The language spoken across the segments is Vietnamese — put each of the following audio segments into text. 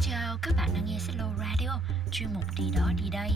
Xin chào các bạn đang nghe Solo Radio, chuyên mục đi đó đi đây.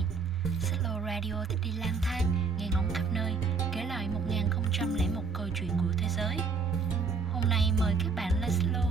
Solo Radio thích đi lang thang, nghe ngóng khắp nơi, kể lại 1001 câu chuyện của thế giới. Hôm nay mời các bạn lên Solo,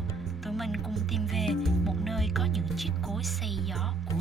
tụi mình cùng tìm về một nơi có những chiếc cối xây gió của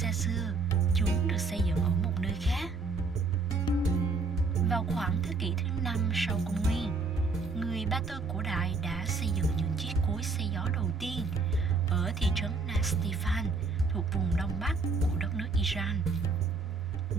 xa xưa, chúng được xây dựng ở một nơi khác. Vào khoảng thế kỷ thứ năm sau công nguyên, người Ba Tư cổ đại đã xây dựng những chiếc cối xây gió đầu tiên ở thị trấn Nastifan thuộc vùng đông bắc của đất nước Iran.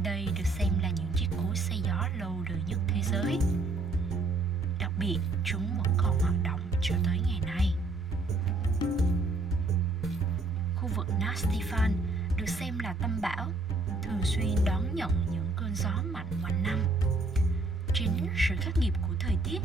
Đây được xem là những chiếc cối xây gió lâu đời nhất thế giới. Đặc biệt, chúng vẫn còn hoạt động cho tới ngày nay. Khu vực Nastifan được xem là tâm bão, thường xuyên đón nhận những cơn gió mạnh quanh năm. Chính sự khắc nghiệt của thời tiết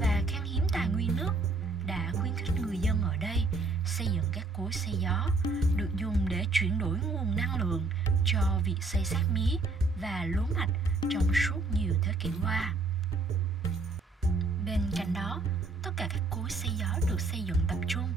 và khan hiếm tài nguyên nước đã khuyến khích người dân ở đây xây dựng các cối xây gió được dùng để chuyển đổi nguồn năng lượng cho việc xây xác mía và lúa mạch trong suốt nhiều thế kỷ qua. Bên cạnh đó, tất cả các cối xây gió được xây dựng tập trung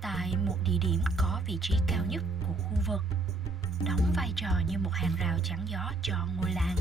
tại một địa điểm có vị trí cao nhất của khu vực, đóng vai trò như một hàng rào chắn gió cho ngôi làng.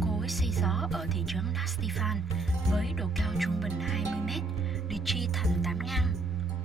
Cối xây gió ở thị trấn Nastifan với độ cao trung bình 20m được chia thành 8 ngăn.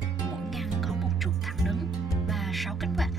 Mỗi ngăn có một trụ thẳng đứng và 6 cánh quạt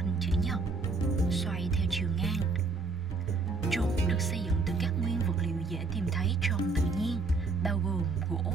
bao gồm gỗ,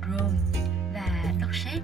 rơm và đất sét.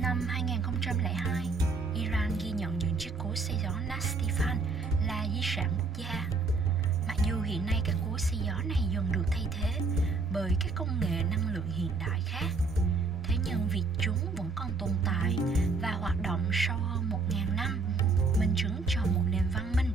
Năm 2002, Iran ghi nhận những chiếc cối xây gió Nastifan là di sản quốc gia. Mặc dù hiện nay các cối xây gió này dần được thay thế bởi các công nghệ năng lượng hiện đại khác, thế nhưng việc chúng vẫn còn tồn tại và hoạt động sau hơn 1.000 năm, minh chứng cho một nền văn minh,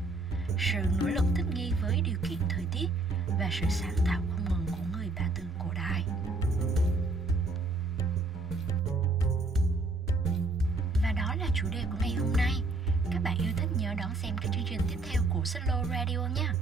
sự nỗ lực và sự sáng tạo không ngừng của người Ba Tư cổ đại. Và đó là chủ đề của ngày hôm nay. Các bạn yêu thích nhớ đón xem các chương trình tiếp theo của Solo Radio nha.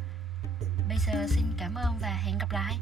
Bây giờ xin cảm ơn và hẹn gặp lại.